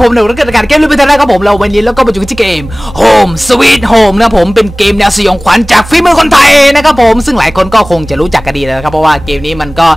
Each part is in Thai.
ท่านเดินผมผมจุกผมหนึ่งรักการเกมลืมไปแต่แรกครับผมเราวันนี้แล้วก็มาจุกที่เกม Home Sweet Home นะผมเป็นเกมแนวสยองขวัญจากฝีมือคนไทยนะครับผมซึ่งหลายคนก็คงจะรู้จักกันดีแล้วนะครับเพราะว่าเกมนี้มันก็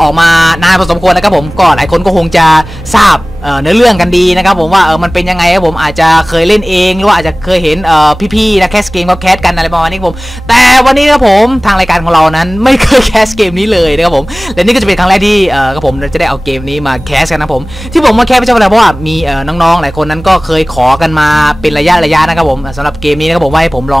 ออกมานานพอสมควรนะครับผมก็หลายคนก็คงจะทราบ เนื้อเรื่องกันดีนะครับผมว่าเออมันเป็นยังไงครับผมอาจจะเคยเล่นเองหรือว่าอาจจะเคยเห็นเออพี่ๆนะแคสเกมเขาแคสกันอะไรประมาณนี้ผมแต่วันนี้นะผมทางรายการของเรานั้นไม่เคยแคสเกมนี้เลยนะครับผมและนี่ก็จะเป็นครั้งแรกที่เออครับผมจะได้เอาเกมนี้มาแคสกันนะครับผมที่ผมมาแคสไม่ใช่อะไรเพราะว่ามีเออน้องๆหลายคนนั้นก็เคยขอกันมาเป็นระยะระยะนะครับผมสำหรับเกมนี้นะครับผมว่าให้ผมลอ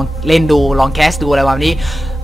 งเล่นดูลองแคสดูอะไรประมาณนี้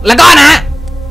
แล้วก็นะ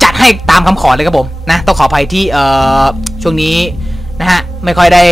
จัดให้ตามคำขอเลยครับผมนะต้องขออภัยที่เออช่วงนี้นะฮะไม่ค่อยได้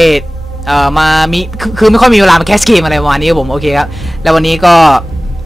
เอ่อมามีคือคือไม่ค่อยมีเวลามาแคสเกมอะไรประมาณนี้ครับผมโอเคครับแล้ววันนี้ก็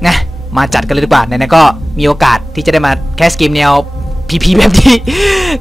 นะมาจัดกันเลยดีกว่าไหนๆก็มีโอกาสที่จะได้มาแคสเกมแนวผีผีแบบนี้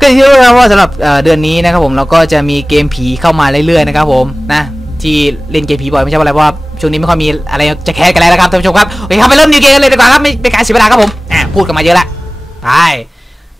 ก็อย่างที่รู้นะว่าสำหรับเอ่อเดือนนี้นะครับผมเราก็จะมีเกมผีเข้ามาเรื่อยๆนะครับผมนะที่เล่นเกมผีบ่อยไม่ใช่อะไรเพราะว่าช่วงนี้ไม่ค่อยมีอะไรจะแคสกันแล้วนะครับท่านผู้ชมครับโอเคครับไปเริ่มนิวเกมกันเลยดีกว่าครับไม่เป็นการเสียเวลาครับผมอะพูดกันมาเยอะละไป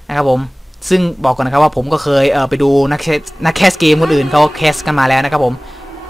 นะครับผมซึ่งบอกก่อนนะครับว่าผมก็เคยเออไปดูนักแคสนักแคสเกมคนอื่นเขาแคสกันมาแล้วนะครับผม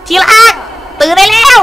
ทีรักตื่นได้แล้ว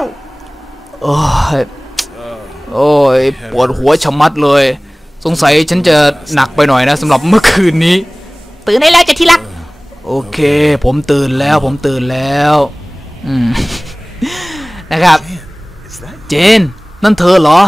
โอ้ยโอ้ยปวดหัวชะมัดเลย สงสัยฉันจะหนักไปหน่อยนะสำหรับเมื่อคืนนี้ ตื่นได้แล้วจะทีรัก โอเค ผมตื่นแล้วผมตื่นแล้วอืมนะครับ Is that เจน นั่นเธอเหรอ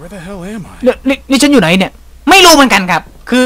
where the hell am I? เนี่ยนี่นี่ฉันอยู่ไหนเนี่ย ไม่รู้เหมือนกันครับ คือ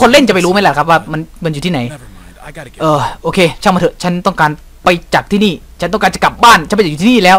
คนเล่นจะไปรู้ไหมล่ะครับว่ามันมันอยู่ที่ไหน Never mind. I gotta get. เออโอเค ช่างมาเถอะ ฉันต้องการ ไปจากที่นี่ ฉันต้องการจะกลับบ้าน ฉันไปอยู่ที่นี่แล้ว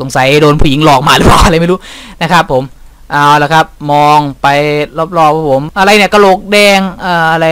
สงสัยโดนผู้หญิงหลอกมาหรือเปล่าอะไรไม่รู้นะครับผม เอาละครับ มองไปรอบๆครับผม อะไรเนี่ยกระโหลกแดงเอ่ออะไร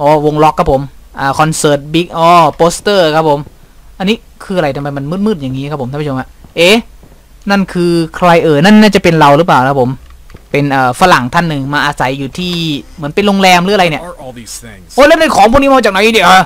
อ๋อ วงล็อกครับผม อ่า คอนเสิร์ตบิ๊ก อ๋อ โปสเตอร์ครับผม อันนี้คืออะไรทำไมมันมืดๆอย่างนี้ครับผมท่านผู้ชมฮะ เอ๊ะ นั่นคือใครเอ่ย นั่นน่าจะเป็นเราหรือเปล่านะครับผมเป็นเอ่อฝรั่งท่านหนึ่งมาอาศัยอยู่ที่เหมือนเป็นโรงแรมหรืออะไรเนี่ย Are all these things? โอ้ยแล้วในของพวกนี้มาจากไหนเนี่ยฮะ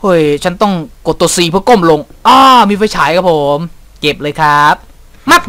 เฮ้ย ฉันต้องกดตัว C เพื่อก้มลงอ้ามีไฟฉายครับผม เก็บเลยครับมับ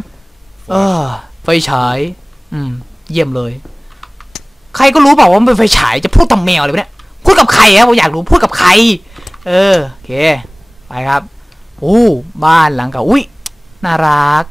เออไฟฉาย อืม เยี่ยมเลย ใครก็รู้เปล่าว่ามันเป็นไฟฉายจะพูดทำแมวอะไรเนี่ยพูดกับใครครับผมอยากรู้พูดกับใคร เออโอเคไปครับโอ้บ้านหลังเก่าอุ้ยน่ารัก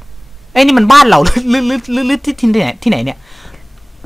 เอ้นี่มันบ้านเราหรือหรือหรือหรือหรือที่ที่ไหนที่ไหนเนี่ย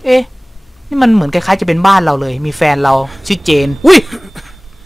เอ๊ะนี่มันเหมือนคล้ายๆจะเป็นบ้านเราเลย มีแฟนเราชื่อเจน อุ้ย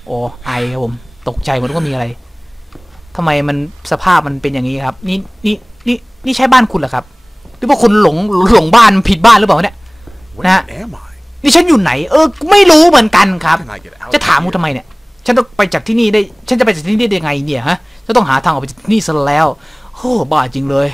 โอ้ไอครับผม ตกใจหมดว่ามีอะไรทำไมมันสภาพมันเป็นอย่างนี้ครับ นี่นี่นี่นี่ใช่บ้านคุณเหรอครับหรือว่าคุณหลงหลงบ้านผิดบ้านหรือเปล่าเนี่ย Where Nah. am I? นี่ฉันอยู่ไหน เออ ไม่รู้เหมือนกันครับ How can I get out? จะถาม of กู here? ทำไมเนี่ย ฉันต้องไปจากที่นี่ได้ ฉันจะไปจากที่นี่ได้ยังไงเนี่ยฮะจะต้องหาทางออกไปจากที่นี่ซะแล้วโอ้บ้าจริงเลย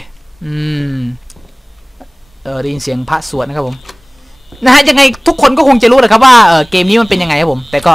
อืม เออได้ยินเสียงพระสวดนะครับผม นะฮะยังไงทุกคนก็คงจะรู้แหละครับว่าเออเกมนี้มันเป็นยังไงครับผม แต่ก็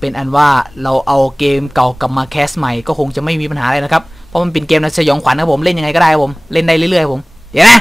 เป็นอันว่าเราเอาเกมเก่ากลับมาแคสใหม่ก็คงจะไม่มีปัญหาอะไรนะครับ เพราะมันเป็นเกมนะสยองขวัญนะครับผมเล่นยังไงก็ได้ครับผม เล่นได้เรื่อยๆครับผมเดี๋ยวนะ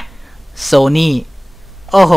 โซนี่โอ้โห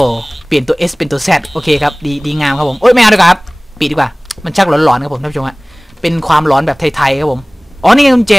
เปลี่ยนตัว S เป็นตัว Z โอเคครับ ดีดีงามครับผมโอ้ยไม่เอาดีกว่าครับปิดดีกว่า มันชักหลอนๆครับผมท่านผู้ชมฮะเป็นความหลอนแบบไทยๆครับผม อ๋อ นี่ไงกุญแจ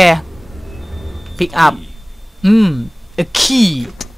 pick up อืม a key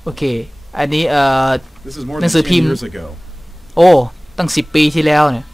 โอเค อันนี้เอ่อ This is more Nang than sư 10 phim. years ago. โอ้ ตั้งสิบปีที่แล้วเนี่ย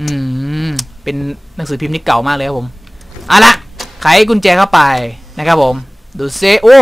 อืม เป็นหนังสือพิมพ์ที่เก่ามากเลยครับผมเอาละไขกุญแจเข้าไปนะครับผม ดูเซโอ้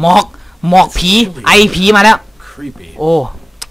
หมอกหมอกผีไอผีมาแล้ว Creepy. โอ้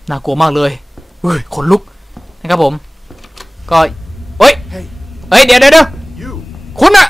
น่ากลัวมากเลยเฮ้ยขนลุกนะครับผม ก็เฮ้ย Hey, เฮ้ยเดี๋ยวเดี๋ยวเดี๋ยว you. คุณอะ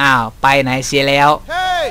อ้าวไปไหนเสียแล้ว Hey!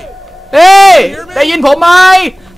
เฮ้ยได้ยินผมไหม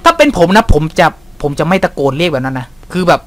ถ้าเป็นผมนะผมจะผมจะไม่ตะโกนเรียกแบบนั้นนะคือแบบ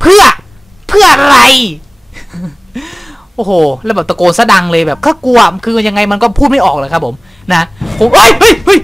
เพื่อ เพื่ออะไร โอ้โห แล้วแบบตะโกนซะดังเลยแบบก็กลัว คือยังไงมันก็พูดไม่ออกเลยครับผม นะผมเฮ้ยเฮ้ยเฮ้ย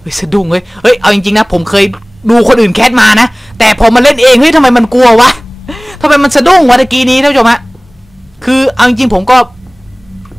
เฮ้ยสะดุ้งเฮ้ยเฮ้ย เอาจริงๆนะ ผมเคยดูคนอื่นแคสมานะ แต่พอมาเล่นเอง เฮ้ยทำไมมันกลัววะทำไมมันสะดุ้งวะตะกี้นี้ท่านผู้ชมฮะ คือเอาจริงๆผมก็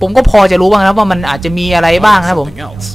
ผมก็พอจะรู้บ้างนะว่ามันอาจจะมีอะไรบ้างนะครับผม Something else.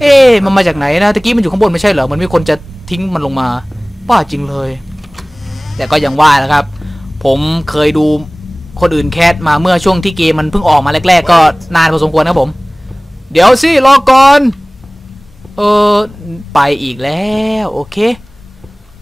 เอ๊ะมันมาจากไหนนะ ตะกี้มันอยู่ข้างบนไม่ใช่เหรอ มันมีคนจะทิ้งมันลงมาบ้าจริงเลย แต่ก็ยังว่านะครับ ผมเคยดูคนอื่นแคสมาเมื่อช่วงที่เกมมันเพิ่งออกมาแรก ๆ ก็นานพอสมควรนะครับผม เดี๋ยวสิรอก่อน เออไปอีกแล้วโอเค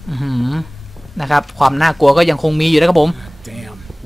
อือนะครับ ความน่ากลัวก็ยังคงมีอยู่นะครับผม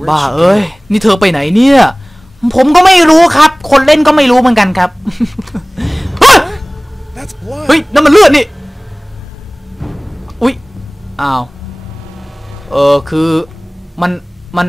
บ้าเอ้ย นี่เธอไปไหนเนี่ย ผมก็ไม่รู้ครับ คนเล่นก็ไม่รู้เหมือนกันครับ เฮ้ย That's blood. เฮ้ยนั่นมันเลือดนี่ อุ้ยอ้าว เออคือมันมัน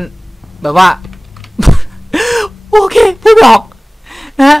แบบว่า โอเคพูดไม่ออกนะฮะ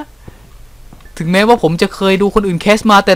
ถึงแม้ว่าผมจะเคยดูคนอื่นแคสมาแต่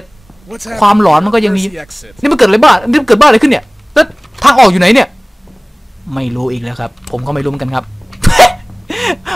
What's ความ happening? หลอนมันก็ยังมี Where's the exit? นี่มันเกิดอะไรบ้านี่มันเกิดบ้าอะไรขึ้นเนี่ย แล้วทางออกอยู่ไหนเนี่ย ไม่รู้อีกแล้วครับ ผมก็ไม่รู้เหมือนกันครับ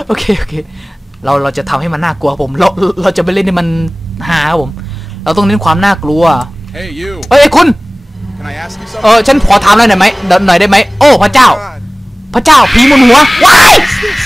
โอเคโอเค เราเราจะทำให้มันน่ากลัวครับผม เราเราจะไปเล่นให้มันฮาครับผม เราต้องเน้นความน่ากลัว Hey, you. เอ้ยคุณ เอ something? อฉันขอถามอะไรหน่อยไหมเดี๋ยวหน่อยได้ไหมโอ้พระเจ้า God. พระเจ้าผีหมุนหัวว้าย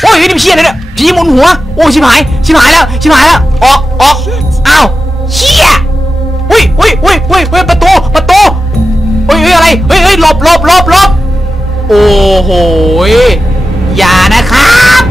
โอ้ยนี่มันเชี่ยเลยเนี่ยผีหมุนหัวโอ้ยชิบหายชิบหายแล้วชิบหายแล้วออกออกอ้าวเชี่ยอุ้ยอุ้ยอุ้ยอุ้ยอุ้ยประตูประตูเฮ้ยเฮ้ยอะไรเฮ้ยเฮ้ยหลบหลบหลบหลบโอ้โหยอย่านะครับ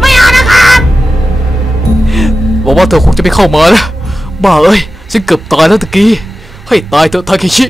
ไม่เอานะครับบอกว่าเธอคงจะไม่เข้ามาแล้วบ้าเอ้ยฉันเกือบตายแล้วตะกี้ให้ตายเถอะทาเคชิ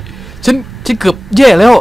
ฉัน ฉันเกือบแย่แล้ว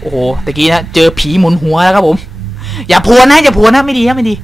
โอ้โหตะกี้นะเจอผีหมุนหัวแล้วครับผม อย่าพวนนะอย่าพวนนะไม่ดีครับไม่ดี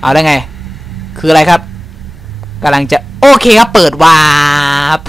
เอาได้ไง คืออะไรครับกำลังจะโอเคครับเปิดวาร์ป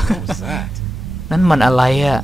นั่นมันอะไรอะ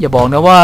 อย่าบอกนะว่า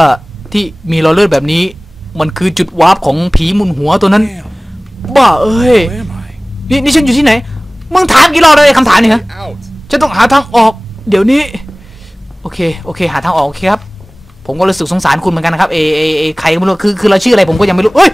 ที่มีรอยเลือดแบบนี้ มันคือจุดวาร์ปของผีหมุนหัวตัวนั้น บ้าเอ้ยนี่นี่ฉันอยู่ที่ไหนมึงถามกี่รอบแล้วไอ้คำถามนี่ฮะฉันต้องหาทางออก เดี๋ยวนี้ โอเคโอเค หาทางออกโอเคครับ ผมก็รู้สึกสงสารคุณเหมือนกันนะครับเอเอเอใครก็ไม่รู้คือคือเราชื่ออะไรผมก็ยังไม่รู้เอ้ย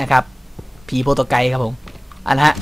นะครับผีโปรโตไกครับผมอันนะฮะ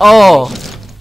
โอ้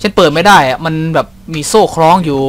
ฉันเปิดไม่ได้มันแบบมีโซ่คล้องอยู่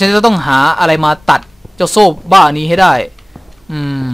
ฉันจะต้องหาอะไรมาตัดเจ้าโซ่บ้านี้ให้ได้ อืม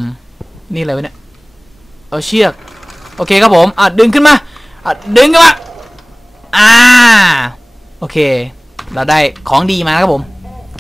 นี่อะไรวะเนี่ยเอาเชือกโอเคครับผมอะดึงขึ้นมาอะดึงขึ้นมาอ่าโอเค เราได้ของดีมาครับผม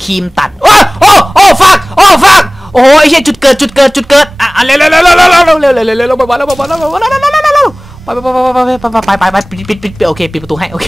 ครีมตัด โอ้โอ้โอ้ฟักโอ้ฟักโอ้โหไอ้เหี้ยจุดเกิดจุดเกิดจุดเกิดอะอะเร็วเร็วเร็วเร็วเร็วเร็วเร็วเร็วเร็วเร็วเร็วไปไปแล้วไปไปแล้วไปไปแล้วไปไปแล้วไปไปไปไปไปไปไปไปไปปิดปิดปิดปิดโอเคปิดประตูให้โอเค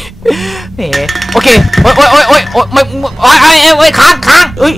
เอ๋โอเคโอ้ยโอ้ยโอ้ยโอ้ยโอ้ยไม่โอ้ยโอ้ยโอ้ค้างค้างเอ้ย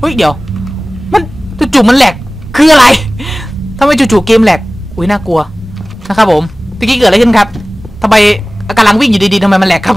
เฮ้ยเดี๋ยว มันจู่ๆมันแหลกคืออะไรทำไมจู่ๆเกมแหลกอุ้ยน่ากลัวนะครับผมตะกี้เกิดอะไรขึ้นครับทำไมกำลังวิ่งอยู่ดีๆทำไมมันแหลกครับ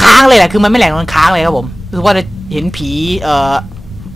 ค้างเลยแหละคือมันไม่แหลกมันค้างเลยครับผมรู้ว่าจะ เห็นผีเอ่อ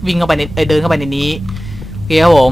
วิ่งเข้าไปในเดินเข้าไปในนี้โอเคครับผม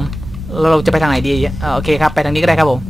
แล้วเราจะไปทางไหนดีอ่โอเคครับไปทางนี้ก็ได้ครับผม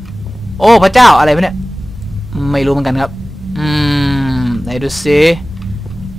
โอ้พระเจ้าอะไรวะเนี่ยไม่รู้เหมือนกันครับ อืมไหนดูซิ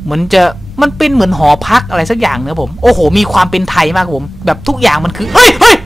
เหมือนจะมันเป็นเหมือนหอพักอะไรสักอย่างนะผม โอ้โห มีความเป็นไทยมากครับผม แบบทุกอย่างมันคือ เฮ้ยเฮ้ย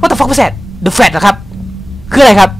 What the fuck was that The Flat เหรอครับ คืออะไรครับ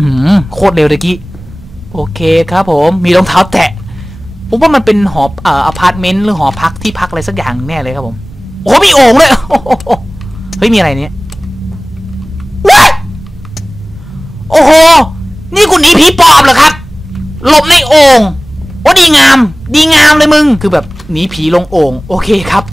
อืมโคตรเร็วตะกี้ โอเคครับผม มีรองเท้าแตะ ผมว่ามันเป็นหอเอ่ออพาร์ตเมนต์หรือหอพักที่พักอะไรสักอย่างแน่เลยครับผม โอ้มีโอ่งเลยเฮ้ยมีอะไรเนี่ยว้ายโอ้โห นี่คุณหนีผีปอบเหรอครับ หลบในโอ่งโอ้ดีงาม ดีงามเลยมึง คือแบบหนีผีลงโอ่งโอเคครับ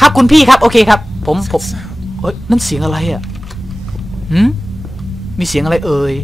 ครับคุณพี่ครับ โอเคครับ ผมผมเฮ้ยนั่นเสียงอะไรอะหืมมีเสียงอะไรเอ่ย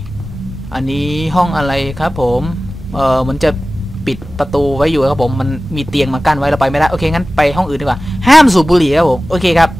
อันนี้ห้องอะไรครับผม เออมันจะ ปิดประตูไว้อยู่ครับผมมันมีเตียงมากั้นไว้เราไปไม่ได้โอเคงั้นไปห้องอื่นดีกว่าห้ามสูบบุหรี่ครับผมโอเคครับ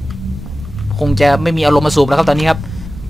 คงจะไม่มีอารมณ์มาสูบแล้วครับตอนนี้ครับ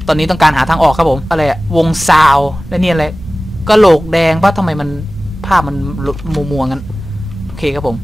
ตอนนี้ต้องการหาทางออกครับผมอะไรอะวงซาวและนี่อะไรกระโหลกแดงปะทำไมมันภาพมันมัวมัวงั้นโอเคครับผม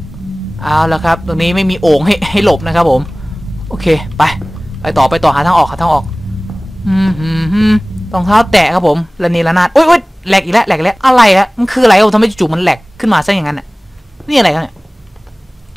เอาละครับ ตรงนี้ไม่มีโอ่งให้ให้หลบนะครับผม โอเคไปไปต่อไปต่อหาทางออกหาทางออกอืมหืมรองเท้าแตะครับผมระเนระนาดโอ๊ยโอ๊ยแหลกอีกแล้วแหลกแล้วอะไรอะมันคืออะไรอะทำไมจู่ๆมันแหลก ขึ้นมาซะอย่างนั้นอะนี่อะไรครับเนี่ย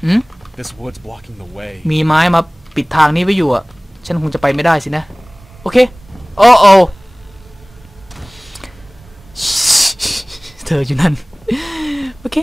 อืม This wood's blocking the way. มีไม้มาปิดทางนี้ไว้อยู่อะ ฉันคงจะไปไม่ได้สินะ โอเค โอ้โอเธออยู่นั่น โอเค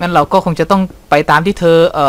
งั้นเราก็คงจะต้องไปตามที่เธอ เอ่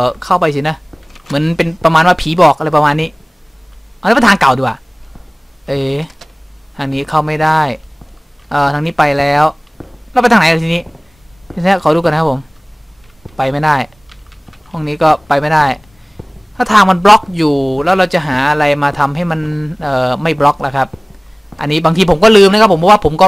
อ เข้าไปสินะ เหมือนเป็นประมาณว่าผีบอกอะไรประมาณนี้ เอาแล้วไปทางเก่าดีกว่า เอ๊ะทางนี้เข้าไม่ได้ เอ่อ ทางนี้ไปแล้ว เราไปทางไหนล่ะทีนี้ ทีนี้ขอดูกันนะครับผม ไปไม่ได้ ห้องนี้ก็ไปไม่ได้ ถ้าทางมันบล็อกอยู่ แล้วเราจะหาอะไรมาทำให้มันเอ่อไม่บล็อกแล้วครับ อันนี้บางทีผมก็ลืมนะครับผมเพราะว่าผมก็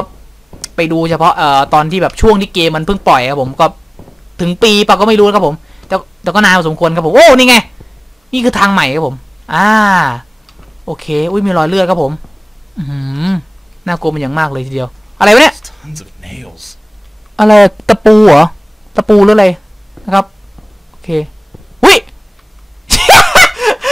ไปดูเฉพาะเอ่อตอนที่แบบช่วงที่เกมมันเพิ่งปล่อยครับผมก็ถึงปีปะก็ไม่รู้ครับผมแต่แต่ก็นานพอสมควรครับผมโอ้นี่ไง นี่คือทางใหม่ครับผม อ่า โอเค อุ้ยมีรอยเลือดครับผม อือหือน่ากลัวมันอย่างมากเลยทีเดียว อะไรวะเนี่ย อะไรตะปูเหรอตะปูหรืออะไรนะครับโอเควิ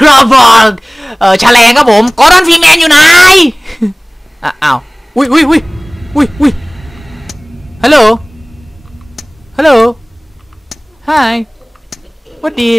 กรอบบอกเออแฉลงครับผมกอร์ดอนฟีแมนอยู่ไหนอะอ้าวอุ้ยอุ้ยอุ้ยอุ้ยอุ้ยฮัลโหลฮัลโหล hi วัดดี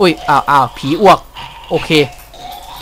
อุ้ยอ้าวอ้าวผีอ้วก โอเค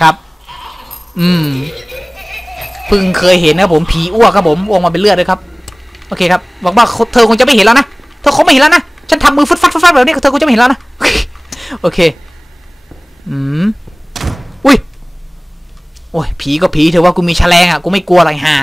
ครับ อืมเพิ่งเคยเห็นนะครับผมผีอ้วกครับผมอ้วกมาเป็นเลือดเลยครับ โอเคครับหวังว่าเธอคงจะไม่เห็นแล้วนะเธอคงไม่เห็นแล้วนะฉันทำมือฟึดฟัดฟึดฟัดแบบนี้เธอคงจะไม่เห็นแล้วนะโอเคอืมอุ้ยโอ้ยผีก็ผีเถอว่ากูมีแฉลงอะกูไม่กลัวอะไรฮะ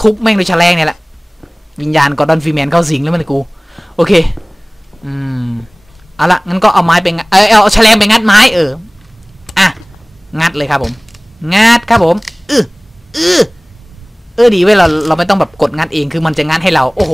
ทุบแม่งด้วยแฉลงเนี่ยแหละวิญญาณกอร์ดอนฟรีแมนเข้าสิงแล้วมันกู โอเค อืมเอาละงั้นก็เอาไม้ไปงัดเออเอาแฉลงไปงัดไม้เอออะงัดเลยครับผม งัดครับผมอืออือ เออดีเว้ยเราเราไม่ต้องแบบกดงัดเองคือมันจะงัดให้เรา โอ้โห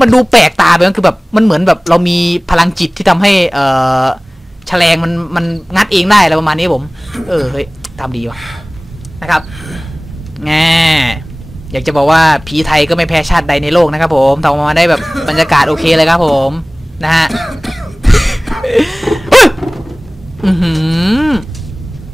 มันดูแปลกตาไปมันคือแบบมันเหมือนแบบเรามีพลังจิตที่ทำให้ เอ่อแฉลงมันมันงัดเองได้อะไรประมาณนี้ผม เออเฮ้ยทำดีว่ะนะครับแง่อยากจะบอกว่าผีไทยก็ไม่แพ้ชาติใดในโลกนะครับผมทำมาได้แบบบรรยากาศโอเคเลยครับผม นะฮะหือ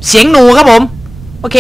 เสียงหนูครับผม โอเค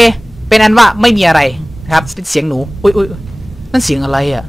เป็นอันว่าไม่มีอะไร นะครับเป็นเสียงหนูอุ้ยอุ้ยอุ๊ยนั่นเสียงอะไรอะ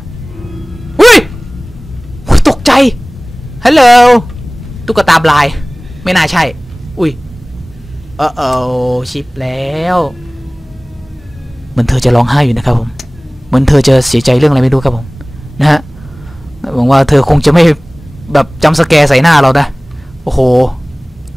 อุ้ยอุ๊ยตกใจฮัลโหลตุ๊กตาบลาย ไม่น่าใช่ อุ้ยเออเออชิปแล้วเหมือนเธอจะร้องไห้อยู่นะครับผมเหมือนเธอจะเสียใจเรื่องอะไรไม่รู้ครับผมนะฮะหวังว่าเธอคงจะไม่แบบจำสแกร์ใส่หน้าเรานะโอ้โห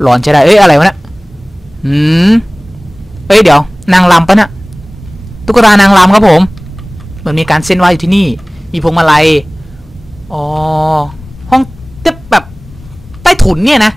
หลอนใช่ได้เอ้ยอะไรวะเนี่ยหืมเอ้ยเดี๋ยวนางลำปะเนี่ย ตุ๊กตานางลำครับผมเหมือนมีการเส้นไหวอยู่ที่นี่ มีพวงมาลัยอ๋อห้องเต็บแบบใต้ถุนเนี่ยนะ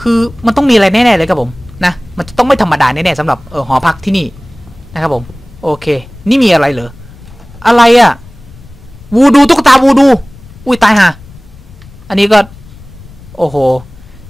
คือมันต้องมีอะไรแน่ๆเลยครับผมนะมันจะต้องไม่ธรรมดาแน่ๆสำหรับเออหอพักที่นี่นะครับผม โอเค นี่มีอะไรเหรออะไรอะวูดูตุ๊กตาวูดู อุ้ยตายห่าอันนี้ก็ โอ้โห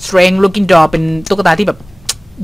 strange looking doll เป็นตุ๊กตาที่แบบ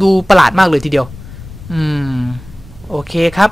ดูประหลาดมากเลยทีเดียว อืม โอเคครับ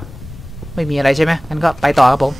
ไม่มีอะไรใช่ไหมงั้นก็ไปต่อครับผม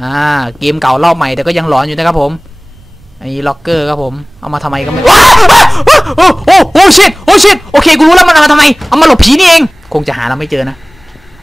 อ่าเกมเก่ารอบใหม่แต่ก็ยังหลอนอยู่นะครับผมไอ้ล็อกเกอร์ครับผมเอามาทำไมก็ไม่ว้าวโอ้โอ้โอ้ชิตโอ้ชิตโอเคกูรู้แล้วมันเอามาทำไมเอามาหลบผีนี่เอง คงจะหาเราไม่เจอนะ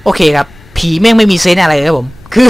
โอเคครับ ผีแม่งไม่มีเซนอะไรเลยครับผม คือ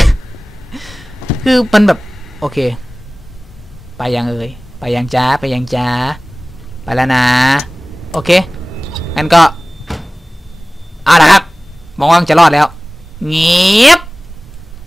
คือมันแบบโอเค ไปยังเอ่ยไปยังจ้าไปยังจ้าไปแล้วนะ โอเคงั้นก็เอาละครับมองว่าจะรอดแล้ว เงียบ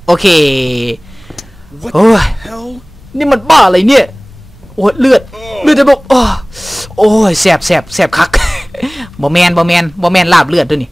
โอเค What โอ้ย the hell? นี่มันบ้าอะไรเนี่ยโอ้ยเลือดเลือดจะบอกโอ้ยโอ้ยแสบแสบแสบคักบอแมนบอแมนบอแมนลาบเลือดด้วยนี่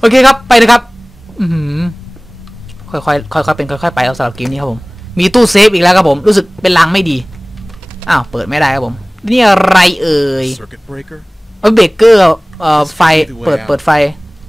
โอเคครับไปนะครับอือหือค่อยๆค่อยๆเป็นค่อยๆไปเอาสำหรับเกมนี้ครับผมมีตู้เซฟอีกแล้วครับผมรู้สึกเป็นลังไม่ดีอ้าวเปิดไม่ได้ครับผมนี่อะไรเอ่ย Circuit breaker? เออเบรกเกอร์เอ่อไฟเปิดเปิดไฟ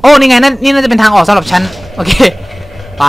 โอ้นี่ไงนั่นนี่น่าจะเป็นทางออกสำหรับฉันโอเคไป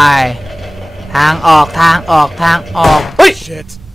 ทางออกทางออกทางออกเฮ้ย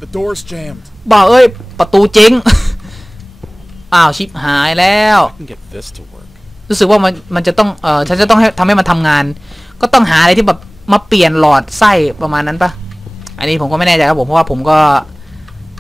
The door's jammed บ่าเอ้ยประตูเจ๊งอ้าวชิปหายแล้วรู้สึกว่ามันมันจะต้องเออฉันจะต้องให้ทำให้มันทำงาน ก็ต้องหาอะไรที่แบบมาเปลี่ยนหลอดไส้ประมาณนั้นปะอันนี้ผมก็ไม่แน่ใจครับผมเพราะว่าผมก็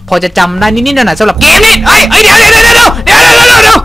พอจะจำได้นิดๆหน่อยๆสำหรับเกมนี้เฮ้ยเดี๋ยวเดี๋ยวเดี๋ยวเดี๋ยวเดี๋ยวเดี๋ยวเดี๋ยว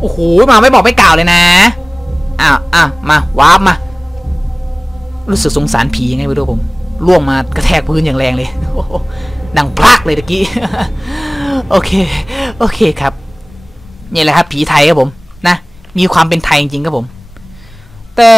โอ้โหมาไม่บอกไม่กล่าวเลยนะ อ้าวอ้าวมาวาร์ปมา รู้สึกสงสารผียังไงไม่รู้ผมล่วงมากระแทกพื้นอย่างแรงเลยดังพลากเลยตะกี้ โอเค โอเคครับ นี่แหละครับ ผีไทยครับผม นะ มีความเป็นไทยจริงๆครับผม แต่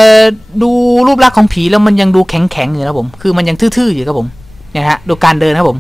ดูรูปลักษณ์ของผีแล้วมันยังดูแข็งๆอยู่นะผม คือมันยังทื่อๆอยู่ครับผม เนี่ยฮะ ดูการเดินครับผม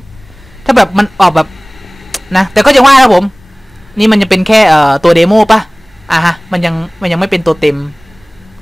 ถ้าแบบมันออกแบบ นะ แต่ก็จะว่าครับผม นี่มันจะเป็นแค่เอ่อตัวเดโมปะอะฮะ มันยัง มันยังไม่เป็นตัวเต็ม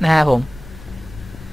นะครับผม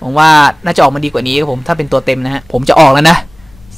ผมว่าน่าจะออกมาดีกว่านี้ครับผมถ้าเป็นตัวเต็มนะฮะผมจะออกแล้วนะ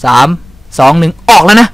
สามสองหนึ่งออกแล้วนะ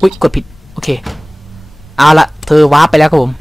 อุ้ยกดผิดโอเคเอาละเธอวาร์ปไปแล้วครับผม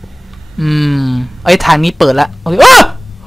อืมเอ้ทางนี้เปิดแล้วโอเคอ้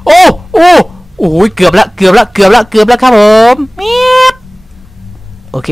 โอ้โอ้โอ้ยเกือบละเกือบละเกือบละเกือบละครับผมเมียบโอเค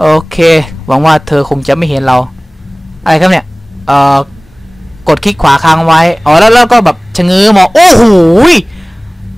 โอเค หวังว่าเธอคงจะไม่เห็นเรา อะไรครับเนี่ย เอ่อ กดคลิกขวาค้างไว้ อ๋อ แล้วแล้วก็แบบชะเง้อมอง โอ้โห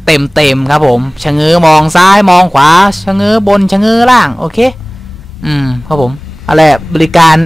เต็มเต็มๆครับผมชะเง้อมองซ้ายมองขวาชะเง้อบนชะเง้อล่างโอเค อืมครับผมอะไรบริการ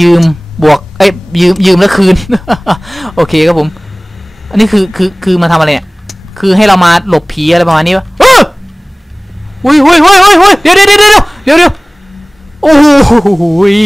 ยืมบวกเอ้ยยืมยืมแล้วคืน โอเคครับผม อันนี้คือคือคือมาทำอะไรเนี่ยคือให้เรามาหลบผีอะไรประมาณนี้ปะอ้ออุ้ยอุ้ยอุ้ยอุ้ยอุ้ยเดี๋ยวเดี๋ยวเดี๋ยวเดี๋ยวเดี๋ยวโอ้โหย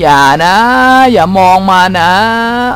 อย่านะ อย่ามองมานะ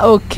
โอเค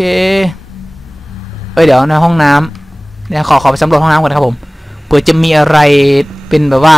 เอ้ยเดี๋ยวในห้องน้ำ เดี๋ยขอขอไปสำรวจห้องน้ำก่อนนะครับผมเผื่อจะมีอะไรเป็นแบบว่า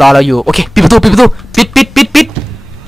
รอเราอยู่โอเคปิดประตูปิดประตูปิดปิดปิดปิด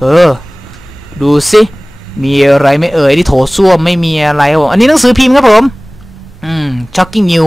เออ ดูสิมีอะไรไม่เอ่ยที่โถส้วมไม่มีอะไรครับผมอันนี้หนังสือพิมพ์ครับผม อืม Shocking New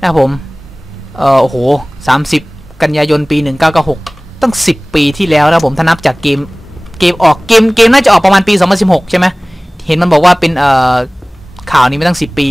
นะครับผมเออโอ้โห30กันยายนปี1996ตั้ง10ปีที่แล้วนะผมถ้านับจากเกมเกมออกเกมเกมน่าจะออกประมาณปี2016ใช่ไหมเห็นมันบอกว่าเป็นเอ่อข่าวนี้ไม่ตั้ง10ปี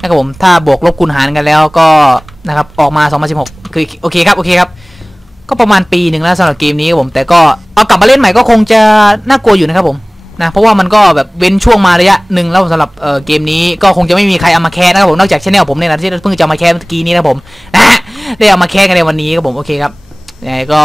นะครับผมถ้าบวกลบคูณหารกันแล้วก็นะครับออกมา 2016 คือโอเคครับโอเคครับ ก็ประมาณปีหนึ่งแล้วสำหรับเกมนี้ครับผมแต่ก็เอากลับมาเล่นใหม่ก็คงจะน่ากลัวอยู่นะครับผมนะเพราะว่ามันก็แบบเว้นช่วงมาระยะหนึ่งแล้วสำหรับเออเกมนี้ก็คงจะไม่มีใครเอามาแคสนะครับผมนอกจากชแนลผมเนี่ยนะที่เพิ่งจะมาแคสเมื่อกี้นี้นะผมนะได้เอามาแคสกันในวันนี้ครับผมโอเคครับยังไงก็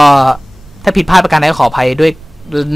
ถ้าผิดพลาดประการใดก็ขออภัยด้วย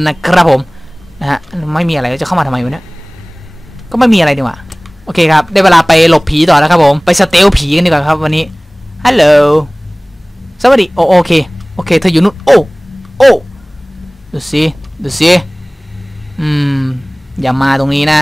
นะครับผมนะฮะไม่มีอะไรจะเข้ามาทำไมวะเนี่ยก็ไม่มีอะไรดีกว่า โอเคครับ ได้เวลาไปหลบผีต่อแล้วครับผม ไปสเตลผีกันดีกว่าครับวันนี้ ฮัลโหล สวัสดี โอโอเค โอเค เธออยู่นู่น โอ้ โอ้ ดูสิ ดูสิ อืม อย่ามาตรงนี้นะ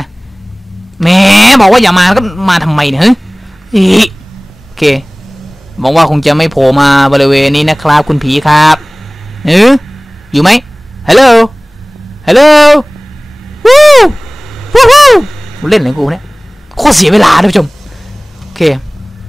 แหมบอกว่าอย่ามาแล้วก็มาทำไมเนี่ยฮะอีโอเคหวังว่าคงจะไม่โผล่มาบริเวณนี้นะครับ คุณผีครับเอออยู่ไหมฮัลโหล ฮัลโหล วู้วู้วู้เล่นอะไรกูเนี่ย โคตรเสียเวลาท่านผู้ชม โอเค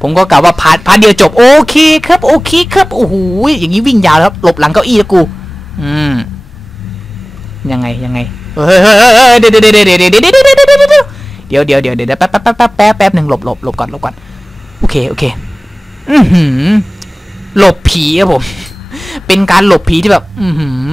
ผมก็กล่าวว่าพาร์ทพาร์ทเดียวจบ โอเคครับโอเคครับโอ้โหอย่างนี้วิ่งยาวแล้วครับหลบหลังเก้าอี้แล้วกู อืมยังไงยังไงเฮ้ยเฮ้ยเฮ้ยเฮ้ยเดี๋ยวเดี๋ยวเดี๋ยวเดี๋ยวเดี๋ยวเดี๋ยวเดี๋ยวเดี๋ยวเดี๋ยวเดี๋ยวเดี๋ยวเดี๋ยวเดี๋ยวแป๊บแป๊บแป๊บแป๊บแป๊บแป๊บหนึ่งหลบหลบหลบก่อนหลบก่อนโอเคโอเค อือหือหลบผีครับผม เป็นการหลบผีที่แบบ อือหือ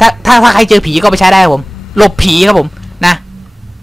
ถ้าถ้าถ้าใครเจอผีก็ไปใช้ได้ครับผม หลบผีครับผม นะ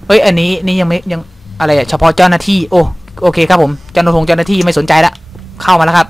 เฮ้ยอันนี้นี่ยังไม่ยัง อะไรอะเฉพาะเจ้าหน้าที่โอ้โอเคครับผมเจ้าหน้าที่เจ้าหน้าที่ไม่สนใจละเข้ามาแล้วครับ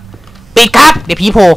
ปิดครับ เดี๋ยวผีโผล่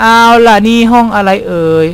เอาล่ะนี่ห้องอะไรเอ่ย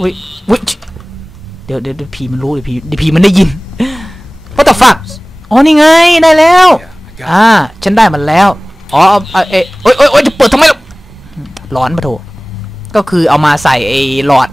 อุ้ยอุ้ยเดี๋ยวเดี๋ยวเดี๋ยวผีมันรู้เดี๋ยวผีเดี๋ยวผีมันได้ยิน What the fuck อ๋อนี่ไงได้แล้ว Yeah, I got อ่าฉันได้มันแล้วอ๋อเอาเอาเอยโอ้ยโอ้ยโอ้ยจะเปิดทำไมล่ะร้อนปะโถก็คือเอามาใส่ไอ้หลอด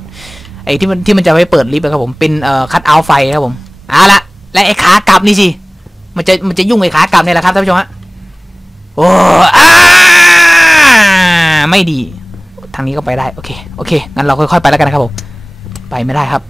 ไอ้ที่มันที่มันจะไว้เปิดลิฟต์อะครับผมเป็นเอ่อคัดเอาท์ไฟครับผมเอาละและไอ้ขากลับนี่สิ มันจะมันจะยุ่งไอ้ขากลับเนี่ยแหละครับท่านผู้ชมฮะโอ้อาไม่ดี ทางนี้ก็ไปได้ โอเค โอเค งั้นเราค่อยๆไปแล้วกันนะครับผม ไปไม่ได้ครับ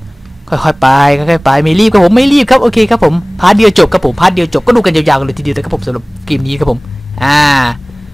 ค่อยๆไป ค่อยๆไป ไม่รีบครับผม ไม่รีบครับ โอเคครับผม พาร์ทเดียวจบครับผม พาร์ทเดียวจบ ก็ดูกันยาวๆกันเลยทีเดียวนะครับผมสำหรับเกมนี้ครับผม อ่า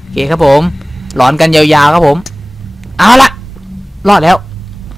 โอเคครับผม หลอนกันยาวๆครับผม เอาละรอดแล้ว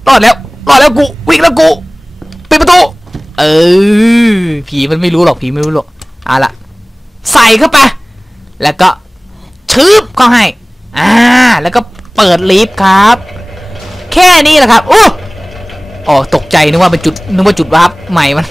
รอดแล้ว รอดแล้วกู วิ่งแล้วกู ปิดประตู เออ ผีมันไม่รู้หรอก ผีไม่รู้หรอก เอาละใส่เข้าไป แล้วก็ชืบเข้าให้ อ่า แล้วก็เปิดลิฟต์ครับ แค่นี้แหละครับโอ้อ๋อตกใจนึกว่าเป็นจุดนึกว่าจุดวาร์ปใหม่มัน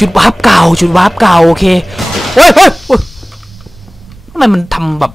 จุดวาร์ปเก่า จุดวาร์ปเก่าโอเคเฮ้ยเฮ้ยทำไมมันทำแบบ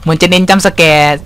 เหมือนจะเน้นจำสแกร์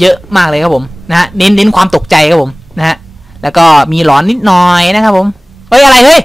เยอะมากเลยครับผมนะฮะเน้นเน้นความตกใจครับผมนะฮะแล้วก็มีหลอนนิดหน่อยนะครับผมเฮ้ยอะไรเฮ้ย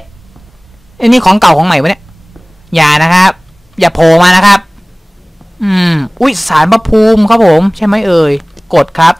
ไอ้นี่ของเก่าของใหม่วะเนี่ย อย่านะครับ อย่าโผล่มานะครับ อืม อุ้ยสารประภูมิครับผม ใช่ไหมเอ่ย กดครับ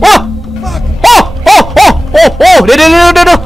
โอ้ โอ้ โอ้ โอ้ โอ้โอ้เดี๋ยวเดี๋ยวเดี๋ยว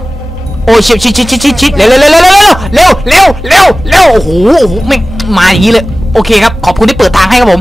โอ้ชิบชิดชิดชิดชิดชิดเร็วเร็วเร็วเร็วเร็วเร็วเร็วเร็วเร็วโอ้โหโอ้โหไม่มาอย่างนี้เลย โอเคครับ ขอบคุณที่เปิดทางให้ครับผม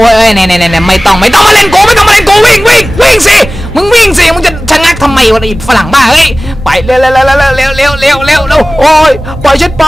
อ้ยเอ้ยเนี่ยเนี่ยเนี่ยไม่ต้องไม่ต้องมาเล่นโกไม่ต้องมาเล่นโกวิ่งวิ่งวิ่งสิมึงวิ่งสิมึงจะชะงักทำไมวะไอ้ฝรั่งบ้าเฮ้ยไปเร็วเร็วเร็วเร็วเร็วเร็วเร็วเร็วเร็วโอ้ยปล่อยฉันไป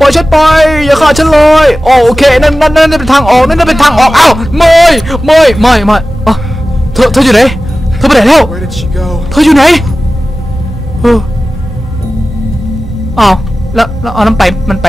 ปล่อยฉันไปอย่าฆ่าฉันเลยโอเคนั่นนั่นนั่นเป็นทางออกนั่นเป็นทางออกเอ้าไม่ไม่ไม่ไม่อะเธอเธออยู่ไหนเธอไปไหนแล้วเธออยู่ไหนเอออ้าวแล้วแล้วเอาน้ำไปมันไป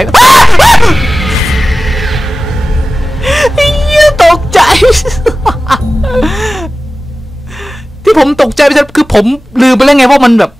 ที่ผมตกใจไปคือผมลืมไปแล้วไงว่ามันแบบ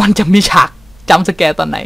มันจะมีฉากจำสแกร์ตอนไหน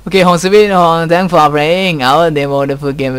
โอเคของสวีทของ thank for playing เอา demo the full game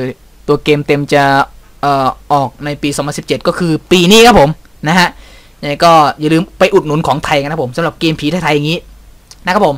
ตัวเกมเต็มจะเอ่อออกในปี 2017 ก็คือปีนี้ครับผมนะฮะยังไงก็อย่าลืมไปอุดหนุนของไทยกันนะผมสำหรับเกมผีไทยๆอย่างนี้นะครับผม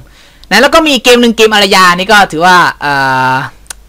นะแล้วก็มีเกมหนึ่งเกมอารยานี่ก็ถือว่าเอ่อ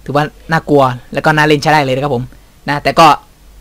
ถือว่าน่ากลัวแล้วก็น่าเล่นใช้ได้เลยนะครับผมนะแต่ก็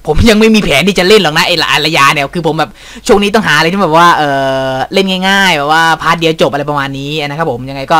ผมยังไม่มีแผนที่จะเล่นหรอกนะไอ้อารยาเนี่ยคือผมแบบช่วงนี้ต้องหาอะไรที่แบบว่าเออเล่นง่ายๆแบบว่าพาร์ทเดียวจบอะไรประมาณนี้นะครับผมยังไงก็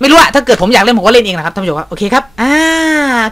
ไม่รู้อะถ้าเกิดผมอยากเล่นผมก็เล่นเองนะครับท่านผู้ชมครับโอเคครับอ่า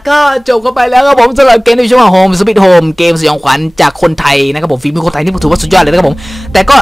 ก็จบกันไปแล้วครับผมสำหรับเกมที่ชื่อว่า Home Sweet Home เกมสยองขวัญจากคนไทยนะครับผมฝีมือคนไทยที่ผมถือว่าสุดยอดเลยนะครับผม แต่ก็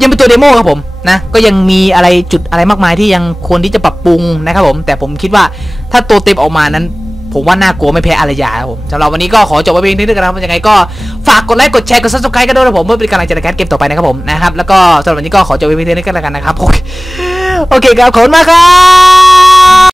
ยังเป็นตัวเดโมครับผมนะก็ยังมีอะไรจุดอะไรมากมายที่ยังควรที่จะปรับปรุงนะครับผม แต่ผมคิดว่าถ้าตัวเต็มออกมานั้น ผมว่าน่ากลัวไม่แพ้อารยาครับผมสำหรับวันนี้ก็ขอจบไว้เพียงเท่านี้นะครับยังไงก็ฝากกดไลค์กดแชร์กด subscribe กันด้วยนะผมเพื่อเป็นกำลังใจในการเกมต่อไปนะครับผมนะครับแล้วก็สำหรับวันนี้ก็ขอจบไว้เพียงเท่านี้ก็แล้วกันนะครับโอเคครับขอบคุณมากครับ